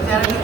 ভালো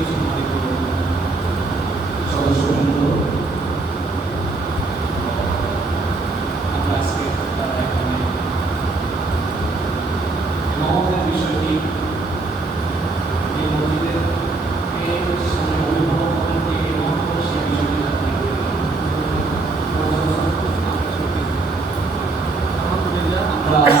와.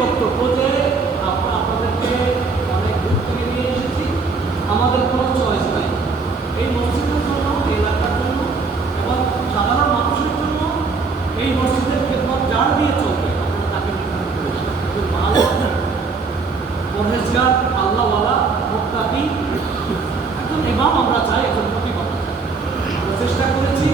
বক্তব্য যে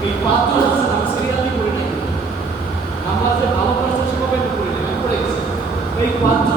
এই পাত্র সিরিয়ালি করে নেই আমরা যে ভালো করেছি সেভাবে করে নেই আমি করে গেছি এই পাত্র